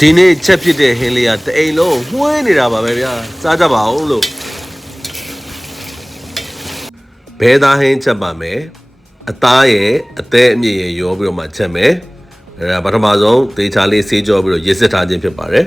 ဒီနေ့ချက်ဖြစ်တဲ့ဟင်းလေးကတအိမ်လုံးကိုမှွေးနေတာပါပဲဗျာစားကြပါအောင်လို့ဘဲသားဟင်းချက်ပါမယ်အသားရဲ့အသေးအမြင့်ရဲ့ရောပြီးတော့မှချက်မယ်အဲဒါပထမဆုံးသေချာလေးဆေးကြောပြီးတော့ရစ်စစ်ထားခြင်းဖြစ်ပါတယ်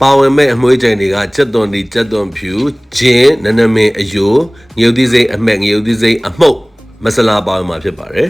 ပါဝင်မဲ့အမွှေးကြိမ်တွေကချက်သွန်ဒီချက်သွန်ဖြူဂျင်းနနမင်အယိုငရုတ်သီးစိမ်းအမက်ငရုတ်သီးစိမ်းအမှုတ်မဆလာပါဝင်မှာဖြစ်ပါတယ်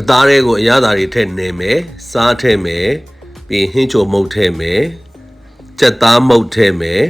အသားတွေကိုအရသာတွေထည့်နေမယ်စားထည့်မယ်ပြီးရင်ဟင်းချိုမုတ်ထည့်မယ်ကြက်သားမုတ်ထည့်မယ်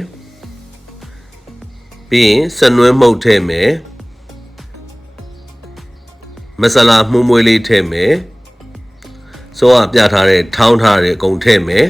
ပြီးရင်စနွဲမုတ်ထည့်မယ်မဆလာမှုမွေးလေးထည့်မယ်စောကပြထားတဲ့ထောင်းထားတဲ့အကုန်ထည့်မယ်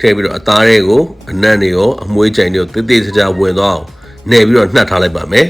ထည့်ပြီးတော့အသားတွေကိုအနံ့တွေရောအမွှေးကြိမ်တွေရောတိတိကျကျဝင်သွားအောင်နေပြီးတော့နှက်ထားလိုက်ပါမယ်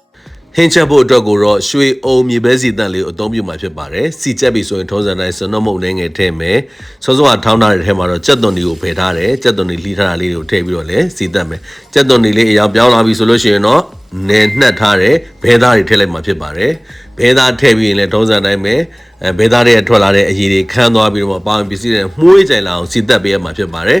ဟင်းချက်ဖို့အတွက်ကိုတော့ရွှေအုံမြေပဲစီတန့်လေးကိုအသုံးပြုမှာဖြစ်ပါတယ်စီချက်ပြီဆိုရင်ထုံးစံတိုင်းစနုတ်မုတ်နှဲငယ်ထည့်မယ်စောစောကထောင်းထားတဲ့ထဲမှာတော့ကြက်သွန်ဒီကိုဖယ်ထားတယ်ကြက်သွန်ဒီလှီးထားတာလေးတွေကိုထည့်ပြီးတော့လည်းစီတတ်မယ်ကြက်သွန်ဒီလေးအရောင်ပြောင်းလာပြီဆိုလို့ရှိရင်တော့နယ်နှက်ထားတဲ့ဘဲသားတွေထည့်လိုက်မှာဖြစ်ပါတယ်ဘဲသားထည့်ပြီးရင်လည်းထုံးစံတိုင်းပဲအဲဘဲသားတွေကထွက်လာတဲ့အရည်တွေခန်းသွားပြီးတော့မှပေါင်းပစ္စည်းတွေမှုေးကြိုင်လာအောင်စီတက်ပေးရမှာဖြစ်ပါတယ်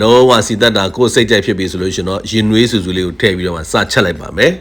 လုံးဝစီတက်တာကိုယ်စိတ်ကြိုက်ဖြစ်ပြီဆိုလို့ရှိရင်တော့ရင်နွေးဆူဆူလေးကိုထည့်ပြီးတော့မှစချက်လိုက်ပါမယ်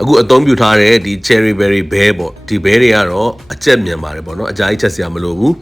အခုအသုံးပြုထားတဲ့ဒီ cherry berry bear ပေါ့ဒီ bear တွေကတော့အကျက်မြန်ပါတယ်ပေါ့နော်အကြာကြီးချက်စရာမလိုဘူး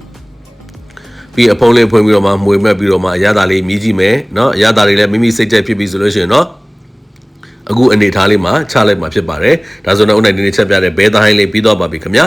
ပြီးအဖုံးလေးဖွင့်ပြီးတော့မှမွေမက်ပြီးတော့မှအရသာလေးမြည်ကြည့်မယ်เนาะအရသာလေးလည်းမိမိစိတ်ကြိုက်ဖြစ်ပြီဆိုလို့ရှိရင်เนาะအခုအနေထားလေးမှာချလိုက်မှာဖြစ်ပါတယ်ဒါဆိုတော့ဥနိုင်ဒီနေ့ချက်ပြတဲ့ဘဲသားဟိုင်းလေးပြီးတော့ပါပြီခင်ဗျာ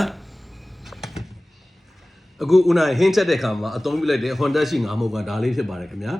အခုဥနိုင်ဟင်းချက်တဲ့ခါမှာအသုံးပြုလိုက်တဲ့ Honda ရှိငါမဟုတ်ကဒါလေးဖြစ်ပါတယ်ခင်ဗျာ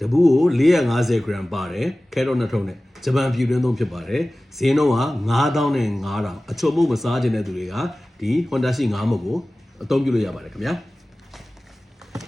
တပူးကို450 gram ပါတယ်ခဲတော့နှစ်ထုံးနဲ့ ဂျပန်ပြည်တွင်းသုံးဖြစ်ပါတယ်ဈေးနှုန်းက9000နဲ့9000အချုံမှုမစားခြင်းတဲ့သူတွေကဒီ Honda ရှိငါမဟုတ်ကိုအသုံးပြုလို့ရပါတယ်ခင်ဗျာ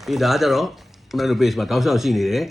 ဒီဒါကကြတော့ online page မှာတောက်လျှောက်ရှိနေတဲ့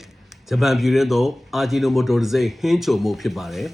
ဂျပန်ပြည်တွင်းသုံးအာဂျီနိုမိုတိုဒီဇိန်ဟင်းချုံမှုဖြစ်ပါတယ်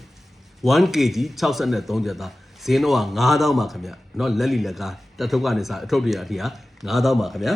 1kg 63ကျပ်သားဈေးနှုန်းက9000ပါခင်ဗျเนาะလက်လီလက်ကားတက်ထုတ်ကနေစားအထုတ်တွေအထိဟာ9000ပါခင်ဗျ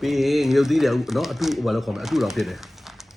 ပြီးရင်ငရုတ်သီးတယ်เนาะအတုဘာလို့ခေါ်မလဲအတုတော်ဖြစ်တယ်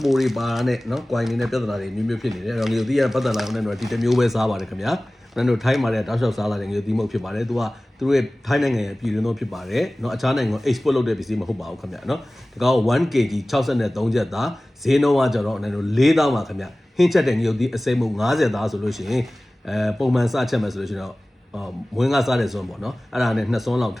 မိုးတွေပါနဲ့เนาะကွိုင်းနေနဲ့ပြဿနာတွေမျိုးမျိုးဖြစ်နေတယ်အဲ့တော့ငရုတ်သီးကပတ်သက်လာအောင်လည်းတော့ဒီတစ်မျိုးပဲစားပါတယ်ခင်ဗျနင်တို့ထိုင်းမှာလည်းတောက်လျှောက်စားလာတဲ့ငရုတ်သီးမဟုတ်ဖြစ်ပါတယ်သူကသူတို့ရဲ့ထိုင်းနိုင်ငံရဲ့ပြည်တွင်းသောဖြစ်ပါတယ်เนาะအခြားနိုင်ငံကို export လုပ်တဲ့ပစ္စည်းမဟုတ်ပါဘူးခင်ဗျเนาะဒီကောင် 1kg 63ကျပ်သားဈေးနှုန်းကကြတော့နင်တို့4000ပါခင်ဗျဟင်းချက်တဲ့ငရုတ်သီးအစိမ်းမှု90သားဆိုလို့ရှိရင်အဲပုံမှန်စချက်မယ်ဆိုလို့ရှိရင်တော့အော်မွင်းကစားတဲ့စွန်းပေါ့နော်အဲ့ဒါနဲ့နှစ်စွန်းလောက်ထ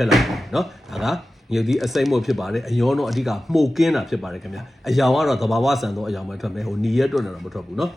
ည့်လိုက်ပါနော်ဒါက ညုတ်ဒီအစိမ့်မို့ဖြစ်ပါတယ်အယောတော့အဓိကမှုတ်ကင်းတာဖြစ်ပါတယ်ခင်ဗျအယောင်ကတော့သဘာဝဆန်သောအယောင်ပဲထွက်မယ်ဟိုနီရက်တွက်နေတော့မထွက်ဘူးနော်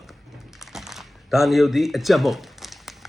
ဒါညုတ်ဒီအချက်မို့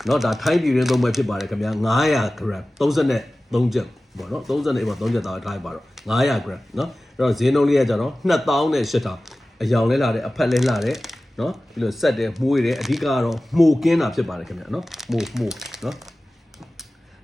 နော်ဒါထိုင်းပြည်ရင်းသုံးပဲဖြစ်ပါတယ်ခင်ဗျ900 gram 33ချက်ပေါ့နော်30နဲ့ပေါ့3ချက်သားထားပါတော့900 gram နော်အဲ့တော့ဈေးနှုန်းလေးကကြတော့2000နဲ့8000အယောင်လဲလာတယ်အဖက်လဲလာတယ်နော်ပြီးလို့ဆက်တယ်မှုေးတယ်အဓိကကတော့မှုကင်းတာဖြစ်ပါတယ်ခင်ဗျနော်မှုမှုနော်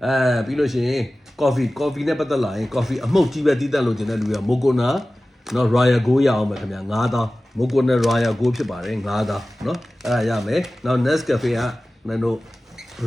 အဲပြီးလို့ရှိရင် coffee coffee နဲ့ပတ်သက်လာရင် coffee အမှုတ်ကြီးပဲတီးတက်လို့ခြင်းတဲ့လူကမိုကိုနာနော် royal go ရအောင်ပဲခင်ဗျ9000မိုကိုနာ royal go ဖြစ်ပါတယ်9000နော်အဲ့ဒါရမယ်နောက် Nescafe ကနင်တို့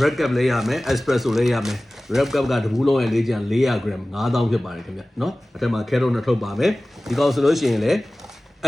red cap လေးရမယ် espresso လေးရမယ် red cap ကတဘူးလုံးရဲ့လေးချံ400 gram 9000ဖြစ်ပါတယ်ခင်ဗျနော်အထက်မှာ carrot နှစ်ထုပ်ပါမယ်ဒီကောင်ဆိုလို့ရှိရင်လေ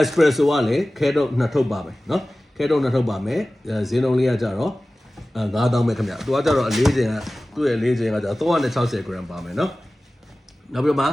espresso ကလည်း carrot နှစ်ထုပ်ပါမယ်နော် carrot နှစ်ထုပ်ပါမယ်ဈေးနှုန်းလေးကကြတော့အဲ9000ပဲခင်ဗျသူကကြတော့အလေးချိန်က သူ့ရဲ့လေးချိန်ကကြတော့360 gram ပါမယ်နော်နောက်ပြီးတော့မှ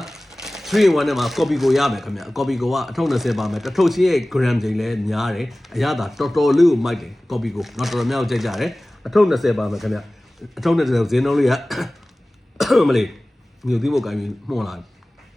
3 in 1နဲ့မှာ copy ကိုရမယ်ခင်ဗျ copy ကိုကအထုပ်20ပါမယ်တစ်ထုပ်ချင်းရဲ့ gram ချိန်လည်းများတယ်အရသာတော်တော်လေးကိုမိုက်တယ် copy ကိုတော့တော်တော်များများကြိုက်ကြတယ်အထုပ်20ပါမယ်ခင်ဗျအထုပ်20ဈေးနှုန်းလေးကမလေးညိုသီးဖို့ကိုင်းပြီးမှုန်လာ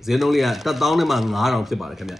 ဈေးနှုန်းလေးက1000နဲ့မှ9000ဖြစ်ပါတယ်ခင်ဗျ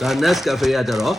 ဒါ Nescafe ကကြတော့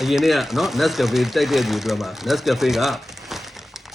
အရင်နေ့ကနော် Nescafe တိုက်တဲ့သူအတွက်မှာ Nescafe က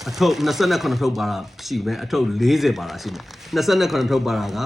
အထုပ်29ထုပ်ပါတာရှိမယ်အထုပ်40ပါတာရှိမယ်29ထုပ်ပါတာက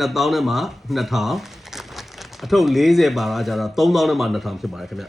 2000နဲ့မှ2000အထုပ်40ပါတာကြတော့3000နဲ့မှ2000ဖြစ်ပါတယ်ခင်ဗျ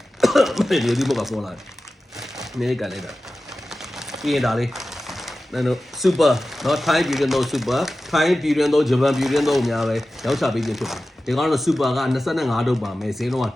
မလေးလေးဒီဘက်ကပေါ်လာတယ်နေကလည်းတာပြီးရင်ဒါလေးနော် super နော် Thai Beauty တော့ super Thai Beauty တော့ Japan Beauty တော့အများပဲရောက်ချပေးခြင်းဖြစ်ပါတယ်ဒီကောင်ကတော့ super က25တုပ်ပါမယ်ဈေးလုံးက2000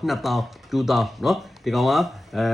2000နော်ဒီကောင်ကအဲ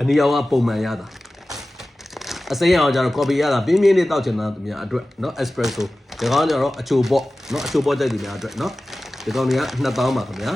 အနီရောင်ကပုံမှန်ရတာ အစိမ်းအောင်ကျတော့ copy ရတာပြင်းပြင်းလေးတောက်ချင်တာသူများအတွက်เนาะ espresso ဒီကောင်ကျတော့အချိုပေါ့เนาะအချိုပေါ့ကြိုက်သူများအတွက်เนาะဒီကောင်တွေက2000ပါခင်ဗျာ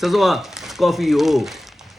စစောက coffee ကို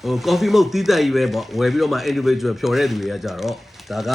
ဟို coffee မဟုတ်တီးတက်ကြီးပဲပေါ့ဝယ်ပြီးတော့မှ individual ဖြော်တဲ့သူတွေကကြတော့ဒါက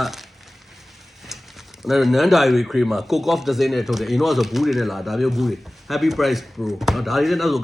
နော် non dairy cream မှာ cook off design နဲ့ထုတ်တယ်အရင်တော့ဆိုဘူးတွေနဲ့လာဒါမျိုးဘူးတွေ happy price pro เนาะဒါတွေလည်းနောက်ဆို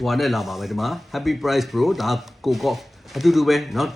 ဟိုနဲ့လာပါမယ်ဒီမှာ happy price pro ဒါ cook off အတူတူပဲเนาะ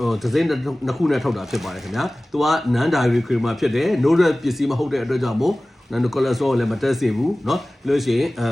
ဟိုဒီဇိင်းနှစ်ခုနဲ့ထုတ်တာဖြစ်ပါတယ်ခင်ဗျာ။ तू က non dairy cream မှာဖြစ်တယ်။ no red ပစ္စည်းမဟုတ်တဲ့အတွက်ကြောင့်မို့ nano cholesterol ကိုလည်းမတက်စေဘူးเนาะ။လို့ရှိရင်အဲ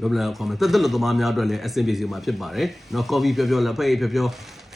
လောဘလန်ခေါ်မယ်တက်တက်လို့သမားများအတွက်လည်းအဆင်ပြေစီမှာဖြစ်ပါတယ်။เนาะ coffee ပြောပြောလက်ဖက်ရည်ပြောပြော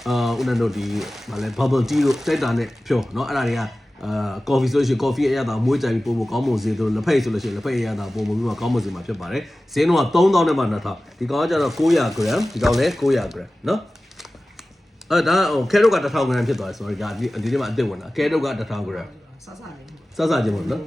အာဦးနန်တို့ဒီဗာလဲ bubble tea တို့တိုက်တာနဲ့ပြောเนาะအဲ့ဒါတွေကအာ coffee ဆိုလို့ရှိရင် coffee အရသာမွေးကြိုင်ပြီးပို့ဖို့ကောင်းမွန်စေတို့လက်ဖက်ရည်ဆိုလို့ရှိရင်လက်ဖက်ရည်အရသာပို့ဖို့ပြီးမှကောင်းမွန်စေမှာဖြစ်ပါတယ်။ဈေးနှုန်းက3000နဲ့မှ2000ဒီကောင်ကကျတော့900 gram ဒီကောင်လည်း900 gram เนาะ အဲ့ဒါဟိုကဲတော့က1000 gram ဖြစ်သွားတယ် sorry ဒါဒီဒီနေ့မှအစ်စ်ဝင်တာကဲတော့က1000 gram စစလေးစစချင်းမို့နော်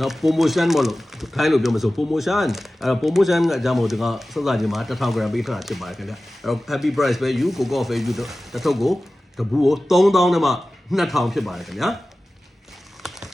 နော် promotion မလို့ခိုင်းလို့ပြောမစို့ promotion အဲ့တော့ promotion ကအကြောင်းမို့ဒီကစစချင်းမှာ1000 gram ပေးထားတာဖြစ်ပါတယ်ခင်ဗျအဲ့တော့ happy price ပဲ you ကိုကော fe you တစ်ထုပ်ကိုတပူကို3000နဲ့မှ2000ဖြစ်ပါတယ်ခင်ဗျာ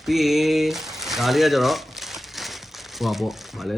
ပြီးရင်ဒါလေးကကျတော့ ဟိုပါပေါ့ဗာလဲ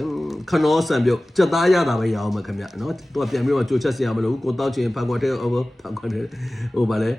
ခနောဆန်ပြုတ်စက်သားရတာပဲရအောင်မယ်ခင်ဗျနော်သူကပြန်ပြီးတော့ကြိုချက်စရာမလိုဘူးကိုတောက်ချင်ဖန်ခွက်ထဲဟိုဖန်ခွက်ထဲဟိုဗာလဲ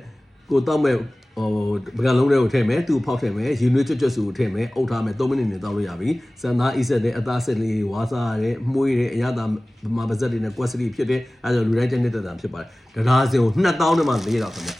ကိုတောက်မဲ့ဟိုပကံလုံးတွေကိုထည့်မယ်သူ့ဖောက်ထည့်မယ်ယူနွေးကျွတ်ကျွတ်စုကိုထည့်မယ်အုပ်ထားမယ်3မိနစ်နေတောက်လို့ရပြီစံသားအီးဆက်တဲ့အသားဆက်လေးဝါစားရဲမှုရတဲ့အရသာဗမာပါဇက်တွေနဲ့ကွက်စလီဖြစ်တဲ့အဲဒါလူတိုင်းတဲ့တက်တာဖြစ်ပါတယ်တရားစင်ကို2000နဲ့မှ၄တော့ခင်ဗျ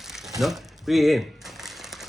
နော်ပြီးရင်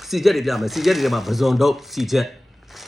စီချက်တွေပြမယ်စီချက်တွေထဲမှာပဇွန်တုပ်စီချက်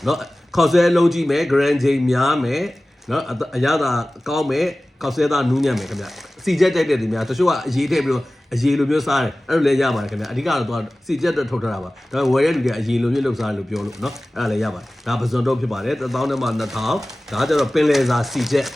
နော် ခေါက်ဆွဲလုံးကြီးမယ် grand chain များမယ်နော်အအရသာကောင်းမယ်ခေါက်ဆွဲသားနူးညံ့မယ်ခင်ဗျစီချက်ကြိုက်တဲ့သူများတချို့ကအရေးထည့်ပြီးတော့အရေးလိုမျိုးစားတယ်အဲ့လိုလည်းရပါတယ်ခင်ဗျအဓိကတော့သူကစီချက်တော့ထုတ်ထားတာပါဒါပေမဲ့ဝယ်တဲ့လူတွေကအရေးလိုမျိုးလုပ်စားတယ်လို့ပြောလို့နော်အဲ့ဒါလည်းရပါတယ်ဒါပဇွန်တုပ်ဖြစ်ပါတယ်1000နဲ့မှ2000ဒါကြတော့ပင်လယ်စာစီချက်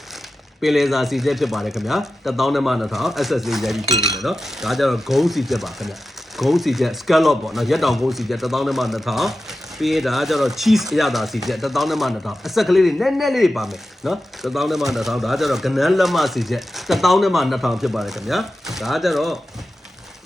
ပင်လယ်စာစီချက်ဖြစ်ပါတယ်ခင်ဗျာ1000နဲ့မှ2000 SS လေးရိုက်ပြီးပြည့်ပြီမယ်နော်ဒါကြတော့ဂုံးစီချက်ပါခင်ဗျာဂုံးစီချက် scallop ပေါ့နော်ရက်တောင်ဂုံးစီချက်1000နဲ့မှ2000 ပြီးရင်ဒါကကြတော့ cheese အရသာစီချက်1000နဲ့မှ2000အဆက်ကလေးတွေနက်နက်လေးတွေပါမယ်နော်1000နဲ့မှ2000ဒါကြတော့ကနန်းလက်မစီချက်1000နဲ့မှ2000ဖြစ်ပါတယ်ခင်ဗျာဒါကြတော့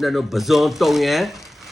ကျွန်တော်ပဇွန်တုံရန်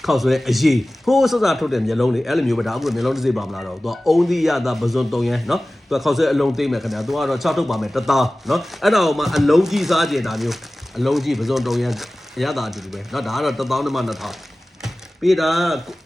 ခောက်ဆွဲအရေးဟိုးစစထုတ်တဲ့မျိုးလုံးလေးအဲ့လိုမျိုးပဲဒါအခုမျိုးလုံးတစ်စိပ်ပါမလားတော့သူကအုံးသီးရတာပဇွန်တုံရန်နော်သူကခောက်ဆွဲအလုံးသိမ့်မယ်ခင်ဗျာသူကတော့6ထုတ်ပါမယ်1000နော်အဲ့ဒါဟိုမှာအလုံးကြီးစားကျင်ဒါမျိုးအလုံးကြီးပဇွန်တုံရန်အရသာအတူတူပဲနော်ဒါကတော့1000နဲ့မှ2000ပြီးတာ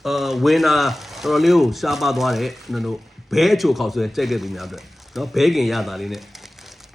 အာဝင်းနာ တော်တော်လေးကိုရှားပါသွားတဲ့နော်တို့ဘဲအချိုခောက်ဆွဲကြိုက်တဲ့သူများအတွက်နော်ဘဲကင်ရတာလေးနဲ့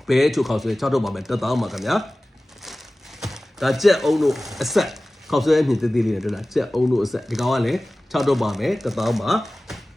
ဘဲအချိုခောက်ဆွဲ6ထုတ်ပါမယ်1000ပါခင်ဗျာဒါကြက်အုံတို့အဆက်ခောက်ဆွဲအမြင့်သေးသေးလေးနဲ့တွေ့လားကြက်အုံတို့အဆက်ဒီကောင်ကလည်း6တော့ပါမယ်တစ်သောင်းပါ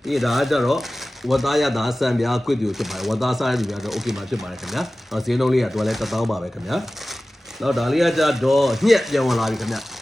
ပြီးဒါကကြတော့ဝတ်သားရတာစံပြားကွစ်တူဖြစ်ပါတယ်ဝတ်သားစားရတဲ့လူတွေကတော့ okay မှာဖြစ်ပါတယ်ခင်ဗျာ။တော့ဈေးနှုန်းလေးကတော့လည်းတစ်သောင်းပါပဲခင်ဗျာ။နောက်ဒါလေးကကြတော့ညက်ပြန်ဝင်လာပြီခင်ဗျာ။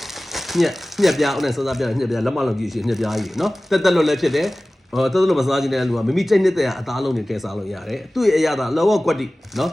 ညက်ညက်ပြားဦးနဲ့စစပြားညက်ပြားလက်မလောက်ကြည့်ရှင်ညက်ပြားကြီးနော်တက်တက်လွတ်လည်းဖြစ်တယ်ဟောတက်တက်လွတ်မစားခြင်းတဲ့လူကမိမိကြိုက်နေတဲ့အသားလုံးတွေတည်စားလို့ရတယ်။သူ့ရဲ့အရာသာလောကကွက်တိနော်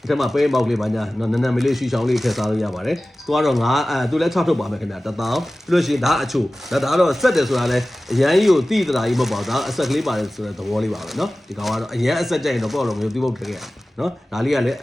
ဒီထဲမှာပဲပေါက်လေးပါညာနော်နန်းနန်းမလေးရှူချောင်းလေးထည့်စားလို့ရပါတယ်။သူကတော့ငါအဲသူလည်း6ထုတ်ပါမယ်ခင်ဗျာတသောင်းပြီးလို့ရှိရင်ဒါအချိုဒါဒါကတော့ဆက်တယ်ဆိုတာလဲအရန်ကြီးကိုတိတရာကြီးမဟုတ်ပါဘူးဒါအဆက်ကလေးပါတယ်ဆိုတဲ့သဘောလေးပါပဲနော်ဒီကောင်ကတော့အရန်အဆက်ကြိုက်ရင်တော့ပေါ့တော့မျိုးတိပုတ်ထည့်ခဲ့ရနော်ဒါလေးကလည်း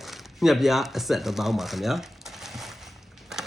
ညက်ပြားအဆက်တသောင်းပါခင်ဗျာ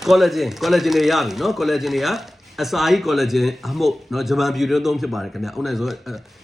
collagen collagen တွေရပြီနော် collagen တွေကအစာကြီး collagen အမှုတ်နော်ဂျပန်ပြည်တွင်းသုံးဖြစ်ပါတယ်ခင်ဗျအုံနိုင်ဆို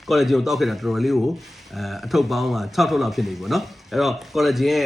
collagen ကိုတောက်ခဲ့တာတော်တော်လေးကိုအဲအထုပ်ပေါင်းက6ထုပ်လောက်ဖြစ်နေပြီပေါ့နော်အဲ့တော့ collagen ရဲ့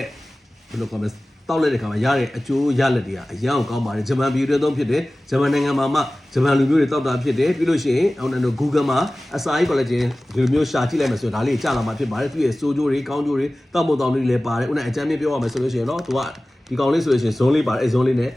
ဘယ်လိုခေါ်မလဲတောက်လိုက်တဲ့ခါမှာရတဲ့အကျိုးရလက်တွေကအရန်ကောင်းပါတယ်ဂျပန်ပြည်တွင်းသုံးဖြစ်တယ်ဂျပန်နိုင်ငံမှာမှဂျပန်လူမျိုးတွေတောက်တာဖြစ်တယ်ပြီးလို့ရှိရင်အုံနိုင်တို့ Google မှာအစာကြီး collagen ဒီလိုမျိုးရှာကြည့်လိုက်မယ်ဆိုရင်ဒါလေးကြာလာမှာဖြစ်ပါတယ်သူရဲ့စိုးကျိုးတွေကောင်းကျိုးတွေတောက်ဖို့တောက်လေးတွေလည်းပါတယ်ဥနိုင်အချမ်းမြင့်ပြောရမယ်ဆိုလို့ရှိရင်တော့သူကဒီကောင်လေးဆိုလို့ရှိရင်ဇုံးလေးပါတယ်အဲဇုံးလေးနဲ့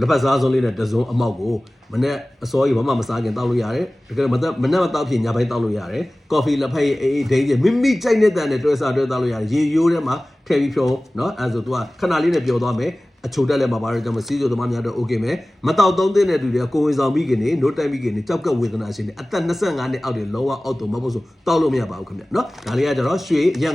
လက်ပတ်စားစုံလေးနဲ့တစုံအမောက်ကိုမနေ့အစောကြီးဘာမှမစားခင်တောက်လို့ရတယ်တကယ်မသက်မနေ့မတောက်ဖြစ်ညပိုင်းတောက်လို့ရတယ်ကော်ဖီလက်ဖက်ရည်အေးအေးဒိန်းကြီးမိမိကြိုက်တဲ့တန်နဲ့တွဲစားတွဲတောက်လို့ရတယ်ရေရိုးထဲမှာထည့်ပြီးဖြောနော်အဲဆိုသူကခဏလေးနဲ့ပျော်သွားမယ် အချိုတက်လည်းမှာပါတော့ကျွန်တော်စီးကျိုသမားများတော့ okay မယ်မတောက်သုံးသင့်တဲ့လူတွေကကိုဝင်ဆောင်ပြီးခင်နေ note တိုက်ပြီးခင်နေကြောက်ကဝေဒနာရှင်တွေအသက်25နှစ်အောက်တွေလောကအောက်တော့မဟုတ်ဆိုတောက်လို့မရပါဘူးခင်ဗျနော်ဒါလေးကကျွန်တော်ရွှေရက်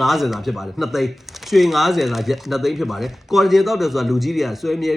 90စာဖြစ်ပါတယ်2သိန်းရွှေ90စာရက်2သိန်းဖြစ်ပါတယ်ကော်ဂျင်တောက်တယ်ဆိုတာလူကြီးတွေကဆွဲမြဲ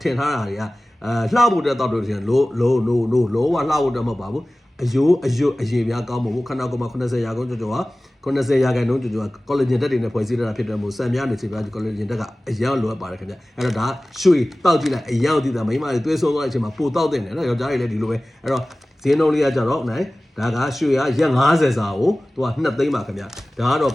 ထင်ထားတာတွေကအဲလှဖို့တက်တောက်တယ်ဆိုရင်လိုလိုလိုလိုလောကလှဖို့တက်မဟုတ်ပါဘူးအယိုးအယွတ်အရေပြားကောင်းမှုခဏကောင်မှ80ရာခိုင်နှုန်းကျော်ကျော်ပါ 90ရာခိုင်နှုန်းကျော်ကျော်ဟာကောလာဂျင်ဓာတ်တွေနဲ့ဖွဲ့စည်းထားတာဖြစ်တယ်မို့ဆံများနေချေပြားကောလာဂျင်ဓာတ်ကအရန်လိုအပ်ပါတယ်ခင်ဗျအဲ့တော့ဒါရွှေတောက်ကြည့်လိုက်အရန်သိတာမိမတွေသွေးဆုံးသွားတဲ့အချိန်မှာပိုတောက်တဲ့တယ်နော်ယောက်ျားတွေလည်းဒီလိုပဲအဲ့တော့ဈေးနှုန်းလေးကကြတော့နိုင်ဒါကရွှေကရက်50စာကိုသူက2သိန်းပါခင်ဗျဒါကတော့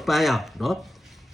ပန်းရနော်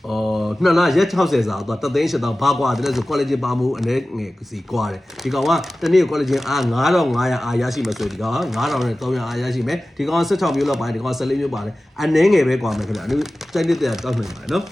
အော်နှစ်လရက်60စာတော့တသိန်း8000ဘာကွာတယ်လဲဆို collagen ပါမှုအနေငယ်စီကွာတယ်ဒီကောင်ကတနေ့ collagen အား9500အားရရှိမှဆိုဒီကောင်က9000နဲ့300အားရရှိမယ်ဒီကောင်က16မျိုးလောက်ပါတယ်ဒီကောင်က14မျိုးပါတယ်အနေငယ်ပဲကွာမယ်ခင်ဗျအနုတိုက်တဲ့တောက်နိုင်ပါတယ်နော်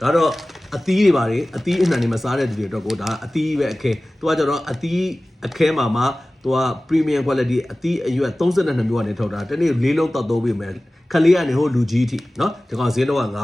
ဒါတော့အသီးတွေပါတယ်အသီးအနှံတွေမစားတဲ့သူတွေအတွက်ကိုဒါအသီးပဲအခဲသူကကျတော့အသီးအခဲမှာမှသူက premium quality အသီးအရွက်32မျိုးကနေထုတ်တာတနေ့လေးလုံးတောက်သုံးပြီးမယ် ခလေးကနေဟိုလူကြီးအထိနော်ဒီကောင်ဈေးတော့9000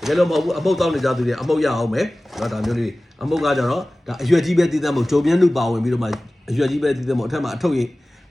တကယ်လို့မဟုတ်ဘူးအမုတ်တောင်းနေကြသူတွေအမုတ်ရအောင်မယ်နော်ဒါမျိုးလေးအမုတ်ကကြတော့ဒါအရွက်ကြီးပဲတည်တတ်မို့ဂျုံမြန်းလူပါဝင်ပြီးတော့မှအရွက်ကြီးပဲတည်တတ်မို့အထက်မှာအထုပ်ရင်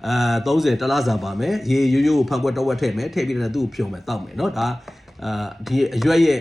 အာ30တလားစာပါမယ်ရေရိုးရိုးကိုဖန်ကွက်တဝက်ထည့်မယ်ထည့်ပြီးတော့သူ့ကိုဖြုံမယ်တောက်မယ်နော်ဒါအာဒီအရွက်ရဲ့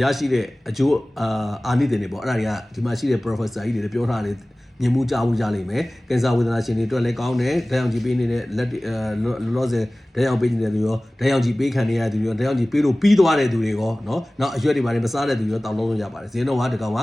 ရရှိတဲ့အကျိုးအာအာနိသင်တွေပေါ့အဲ့ဒါတွေကဒီမှာရှိတဲ့ professor ကြီးတွေပြောထားတယ်မြင်မှုကြားမှုကြလိမ့်မယ်ကင်ဆာဝေဒနာရှင်တွေအတွက်လည်းကောင်းတယ်ဓာတ်ရောင်ကြည့်ပေးနေတဲ့လက်တွေအဲလောလောဆယ်ဓာတ်ရောင်ပေးနေတဲ့သူရောဓာတ်ရောင်ကြည့်ပေးခံနေရတဲ့သူရောဓာတ်ရောင်ကြည့်ပေးလို့ပြီးသွားတဲ့သူတွေရောเนาะနောက်အရွက်တွေပါတယ်မစားတဲ့သူရောတောင်းလုံးလို့ရပါတယ်ဈေးနှုန်းကဒီကောင်က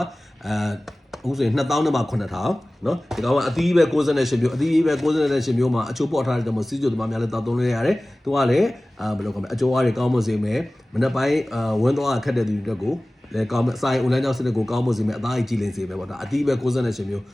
အဲအခုဆိုရင်2000နဲ့မှ9000နော်ဒီကောင်ကအသီးပဲ68မျိုးအသီးပဲ68မျိုးမှာအချိုးပေါက်ထားတဲ့တမစီကျိုတမများလည်းတောက်သုံးလဲရတယ်သူကလည်းအာဘယ်လိုခေါ်မလဲအချိုးအားတွေကောင်းမွန်စေမယ်မနေ့ပိုင်းအာဝင်းသွားခက်တဲ့သူတွေကိုလည်းကောင်းအဆိုင်အွန်လိုင်းကြောင့်စနစ်ကိုကောင်းမွန်စေမယ်အသားအကြီးလင်းစေမယ်ပေါ့ဒါအသီးပဲ68မျိုး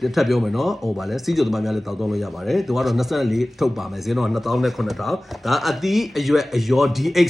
ပြထပ်ပြောမယ်နော်ဟိုဗာလဲစီးကြိုသမားများလည်းတောက်တော့လို့ရပါတယ်သူကတော့24ထုတ်ပါမယ်ဈေးတော့2000ဒါအသီးအရွက်အယော DX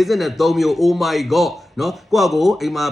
143မျိုး oh my god နော်ကိုယ့်အကိုအိမ်မှာ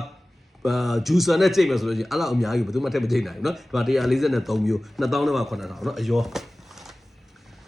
ဂျူဆာနဲ့ချိန်မယ်ဆိုလို့ရှိရင်အဲ့လောက်အများကြီးဘယ်သူမှထည့်မချိန်နိုင်ဘူးနော်ဒီမှာ143မျိုး2000နဲ့မှ9000နော်အယော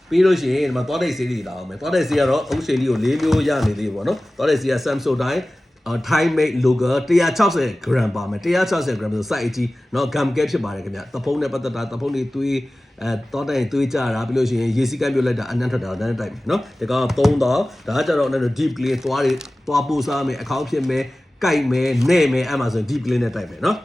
ပြီးလို့ရှိရင်ဒီမှာသွားတဲ့ဆေးတွေလာအောင်မယ်သွားတဲ့ဆေးကတော့အခုချိန်လေးကို၄မျိုးရနေသေးပေါ့နော်သွားတဲ့ဆေးက Samsung တိုင်းအာ Thai made logo 160 gram ပါမယ်160 gram ဆို size အကြီးเนาะ gum cap ဖြစ်ပါတယ်ခင်ဗျတဖုံးနဲ့ပတ်သက်တာတဖုံးတွေသွေးအဲတောတိုင်းသွေးကြတာပြီးလို့ရှိရင်ရေစီကမ်းပြုတ်လိုက်တာအနံ့ထွက်တာတန်းတိုက်မယ်เนาะဒီကောင်3တော့ဒါကကြတော့အဲ့ deep clean သွားတွေသွားပို့စားမယ်အခေါင်းဖြစ်မယ် ကိုက်မယ်နဲ့မယ်အဲ့မှာဆိုရင် deep clean နဲ့တိုက်မယ်နော်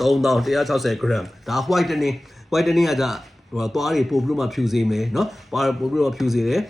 3160 gram ဒါ whitening whitening ကကြဟိုသွားတွေပို့ပြီးတော့မှဖြူစေမယ်နော်သွားပို့ပြီးတော့ဖြူစေတယ်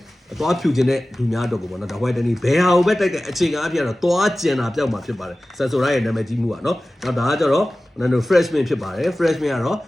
သွားဖြူခြင်းတဲ့လူများတော့ပေါ့နော်ဒါ whitening ဘယ်ဟာကိုပဲတိုက်တဲ့အခြေခံအပြည့်တော့သွားကျင်တာပြောက်မှာဖြစ်ပါတယ်ဆန်ဆိုရိုင်းရဲ့နာမည်ကြီးမှုอ่ะနော်နောက်ဒါကကြတော့ freshman ဖြစ်ပါတယ် freshman ကတော့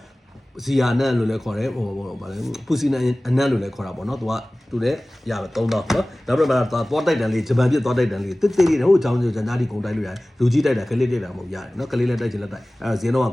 ဇီယာနန်လို့လည်းခေါ်တယ်ဟိုဟိုဗာလဲပူစီနန်အနန်လို့လည်းခေါ်တာပေါ့နော်သူကသူလည်းရပါ3000နော်နောက်ပြီးတော့သွားတိုက်တန်လေးဂျပန်ပြသွားတိုက်တန်လေးတစ်သေးလေးဟိုအကြောင်းကျဇန်နာဒီကုန်တိုက်လို့ရတယ်လူကြီးတိုက်တာကလေးတိုက်တာမဟုတ်ရတယ်နော်ကလေးလည်းတိုက်ချင်လည်းတိုက်အဲဒါဇင်းတော့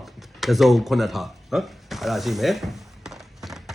ကစုံ9000နော်အဲ့ဒါရှိမယ်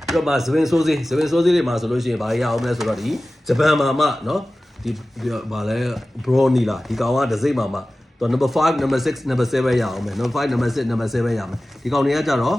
ပြီးတော့မှဇဝင်ဆိုးစေးဇဝင်ဆိုးစေးတွေမှာဆိုလို့ရှိရင်ဘာရအောင်လဲဆိုတော့ဒီဂျပန်မှာမှနော်ဒီဘာလဲ brownie လားဒီကောင်ကဒစိမ့်မှာမှတော့ number 5 number 6 number 7ရအောင်မယ် number 5 number 6 number 7ရမယ်ဒီကောင်တွေကကြတော့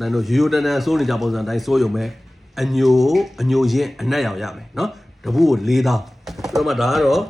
နိုင်တို့ရိုးရိုးတန်းတန်းစိုးနေကြပုံစံတိုင်းစိုးရုံပဲအညိုအညိုရင်အနက်ရောင်ရမယ်နော်တပူကို၄တောင်းပြီးတော့မှဒါကတော့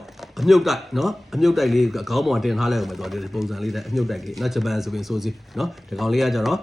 အမြုပ်တိုက်နော်အမြုပ်တိုက်လေးခေါင်းပေါ်တင်ထားလိုက်အောင်ပဲဆိုတော့ဒီပုံစံလေးတဲ့အမြုပ်တိုက်လေးနော်ဂျပန်ဆိုရင်စိုးစီနော်ဒီကောင်လေးကကြတော့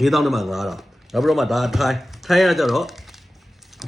၄တောင်းနဲ့မှ9တောင်းနောက်ပြီးတော့မှဒါထိုင်းထိုင်းကကြတော့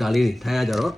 ဒါလေးတွေထိုင်းကကြတော့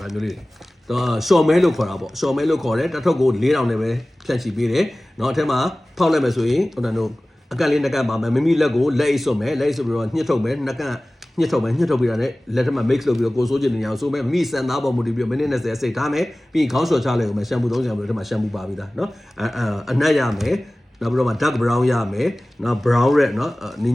ဒါမျိုးလေးတွေတော့ရှော့မဲလို့ခေါ်တာပေါ့ရှော့မဲလို့ခေါ်တယ်တစ်ထုပ်ကို၄တောင်နဲ့ပဲဖြတ်ချီပေးတယ်เนาะအထက်မှာဖောက်လိုက်မယ်ဆိုရင်ဟိုတန်းတို့ အကန့်လေးနှကန့်ပါမယ်မိမိလက်ကိုလက်အိတ်ဆွတ်မယ်လက်အိတ်ဆွတ်ပြီးတော့ညှစ်ထုတ်မယ်နှကန့်ညှစ်ထုတ်မယ်ညှစ်ထုတ်ပြီးတာနဲ့လက်ထက်မှာ mix လုပ်ပြီးတော့ကိုစိုးကျင်နေအောင်ဆိုမယ်မိစံသားပေါ်မူတည်ပြီးမိနစ်30စိတ်ထားမယ်ပြီးခေါင်းဆော်ချလိုက်အောင်မယ်ရှမ်ပူသုံးချင်ပြီးတော့ဒီမှာရှမ်ပူပါပြီးသားနော်အအနက်ရမယ်နောက်ပြီးတော့မှ dark brown ရမယ်နော် brown red နော်နီ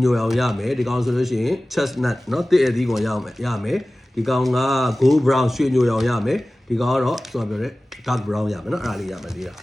ညိုရောင်ရမယ်ဒီကောင်ဆိုလို့ရှိရင် chestnut နော်တစ်အသီးကောင်ရမယ်ရမယ်ဒီကောင်က gold brown ရွှေညိုရောင်ရမယ်ဒီကောင်ကတော့ဆိုတာပြောတဲ့ dark brown ရမယ်နော်အဲ့ဒါလေးရမယ်သေးတာ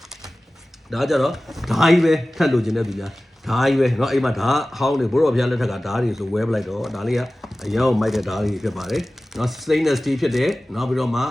ဒါကြတော့ဒါကြီးပဲထပ်လိုချင်တဲ့သူများ ဓာကြီးပဲเนาะအိမ်မှာဓာအဟောင်းတွေဘိုးတော်ဘုရားလက်ထက်ကဓာတွေဆိုဝဲပလိုက်တော့ဒါလေးကအရောင်မိုက်တဲ့ဓာတွေဖြစ်ပါတယ်เนาะ stainless steel ဖြစ်တယ်နောက်ပြီးတော့မှ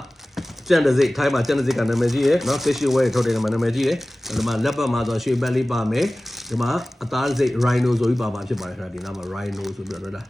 ကျန်တဲ့စိတ်ထိုင်းမှာကျန်တဲ့စိတ်ကနာမည်ကြီးရယ်เนาะ fish ware ထုတ်တယ်နာမည်ကြီးရယ်ဒီမှာလက်ပတ်မှာဆိုရွှေပတ်လေးပါမယ်ဒီမှာအသားစိတ် rhino ဆိုပြီးပါပါဖြစ်ပါတယ်ခါဒီနားမှာ rhino ဆိုပြီးတော့လား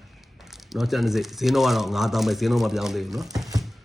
เนาะကျန်တဲ့စိတ်ဈေးနှုန်းကတော့9000ပဲဈေးနှုန်းမပြောင်းသေးဘူးเนาะ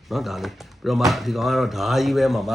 เนาะဒါလေးပြီးတော့မှဒီကောင်ကတော့ဓာကြီးပဲမှာမ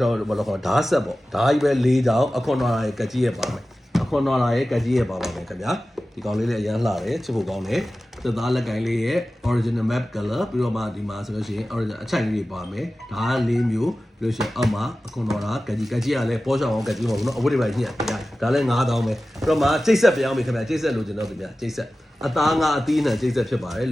တော့ဘာလို့ခေါ်ဓာဆက်ပေါ့ဓာကြီးပဲ၄ချောင်းအခွန်တော်ရဲ့ကကြီးရဲ့ပါမယ်အ ခွန်တော်ရဲ့ကကြီးရဲ့ပါပါမယ်ခင်ဗျာဒီကောင်လေးလည်းအရန်လှတယ်ချစ်ဖို့ကောင်းတယ်သသားလက်ကိုင်းလေးရဲ့ original map color ပြီးတော့မှဒီမှာဆိုလို့ရှိရင် original အချိုင်လေးပါမယ်ဒါက၄မျိုးပြီးလို့ရှိရင်အောက်မှာအခွန်တော်တာကကြီးကကြီးကလည်းပေါ်ချောင်းအောင်ကကြီးမဟုတ်ဘူးเนาะအဝတ်တွေပဲညှက်ရဒါလည်း9000ပဲပြီးတော့မှချိတ်ဆက်ပြောင်းပြီခင်ဗျာချိတ်ဆက်လို့ကျွန်တော်ခင်ဗျာချိတ်ဆက်အသားငါအသီးနှံချိတ်ဆက်ဖြစ်ပါတယ်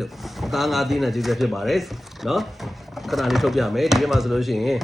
လို့အသားငါအသီးနှံချိတ်ဆက်ဖြစ်ပါတယ်เนาะခဏလေးထုတ်ပြမယ်ဒီထဲမှာဆိုလို့ရှိရင်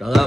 ဒါက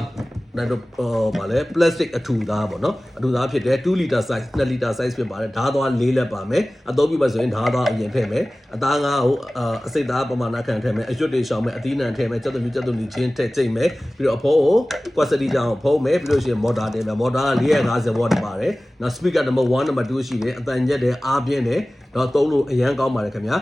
ဒါတော့ဟိုဗာလဲ plastic အထူသားပေါ့နော်အထူသားဖြစ်တယ်2 liter size 2 liter size ဖြစ်ပါတယ်ဓာတ်သွား၄လက်ပါမယ်အသုံးပြုမယ်ဆိုရင်ဓာတ်သွားအရင်ထည့်မယ်အသားငါကိုအာအစိတ်သားပမာဏခံထည့်မယ်အရွတ်တွေရှောင်မယ်အသီးနှံထည့်မယ်ကြက်သွန်မြူကြက်သွန်မြူချင်းထည့်ကြိတ်မယ်ပြီးတော့အဖိုးကိုကွက်စတီကြောင်ဖုံးမယ်ပြီးလို့ရှိရင်မော်တာတင်မယ်မော်တာက450 watt ပါတယ်နောက် speaker number 1 number 2ရှိတယ်အတန်ညက်တယ်အားပြင်းတယ်တော့သုံးလို့အရန်ကောင်းပါတယ်ခင်ဗျာ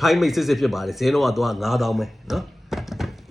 ထိုင်းမိတ်စစ်စစ်ဖြစ်ပါတယ်ဈေးတော့ကတော့9000ပဲနော်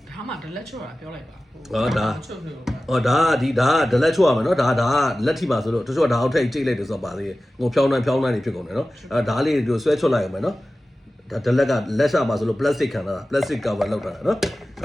ဒါမှတလက်ချောတာပြောလိုက်ပါ ဟောဒါချောလို့။အော်ဒါကဒီဒါကဒလက်ချွတ်ရမယ်နော်။ဒါဒါကလက်ထိပါဆိုလို့တချို့ကဒါအောက်ထိပ်ကြိတ်လိုက်တယ်ဆိုတော့ပါသေးတယ်။ငိုဖြောင်းနှမ်းဖြောင်းနှမ်းနေဖြစ်ကုန်တယ်နော်။အဲဒါလေးတွေဆွဲချွတ်လိုက်ရမယ်နော်။ဒါဒလက်ကလက်ရှာပါဆိုလို့ plastic ခံထားတာ plastic cover လောက်ထားတာနော်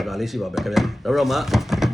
။ဒါလေးရှိပါပဲခင်ဗျာ။နောက်တော့မှ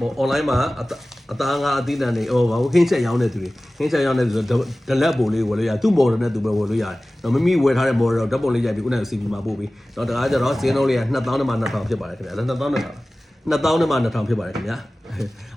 ဟို online မှာအတအသားငါအသီးနှံတွေဟိုဘာဟိင်းချက်ရောင်းတဲ့သူတွေဟင်းချက်ရောင်းတဲ့သူဆိုဒလက်ပုံလေးဝယ်လို့ရသူ့ model နဲ့သူပဲဝယ်လို့ရတယ်။တော့မမီဝယ်ထားတဲ့ model တော့ဓာတ်ပုံလေးရိုက်ပြီးခုနက CV မှာပို့ပြီး။တော့ဒါကကြတော့ဈေးနှုန်းလေးက2000နဲ့မှ2000ဖြစ်ပါတယ်ခင်ဗျာ။2000နဲ့2000 2000နဲ့မှ2000ဖြစ်ပါတယ်ခင်ဗျာ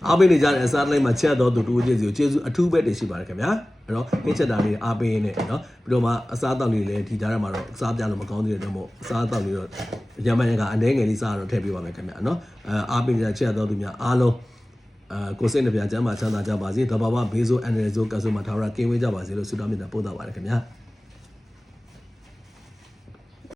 အားပေးနေကြတဲ့အစားလိုက်မှာချက်တော့သူတူချင်းစီကိုကျေးဇူးအထူးပဲတင်ရှိပါတယ်ခင်ဗျာအဲ့တော့ဟင်းချက်တာလေးအားပေးနေเนาะပြီးတော့မှအစားအသောက်လေးလည်းဒီကြားထဲမှာတော့အစားပြလို့မကောင်းသေးတဲ့တော့မို့အစားအသောက်လေးတော့ရမန်ရကအနှဲငယ်လေးစားတော့ထည့်ပေးပါမယ်ခင်ဗျာเนาะအဲအားပေးနေကြချက်တော့သူများအားလုံးအဲကိုစိတ်နှပြချမ်းသာချမ်းသာကြပါစေတဘာဝဘေးဆိုအန်ရယ်ဆိုကဆုမထာဝရကင်းဝေးကြပါစေလို့ဆုတောင်းမြတ်တာပို့တာပါတယ်ခင်ဗျာ